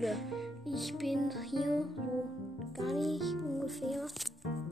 Schule. Ich bin hier so gar nicht ungefähr.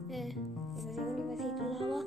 Äh, Universität aber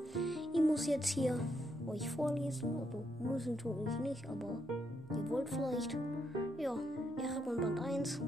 ich muss jetzt hier euch vorlesen. Also müssen tue ich nicht, aber ihr wollt vielleicht. Ja, Erebon Band 1.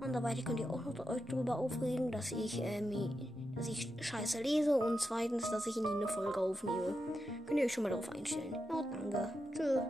Und dabei könnt ihr auch noch euch darüber aufregen, dass ich, ähm, dass ich scheiße lese und zweitens, dass ich in eine Folge aufnehme. Könnt ihr euch schon mal darauf einstellen. Ja, danke. Tschüss.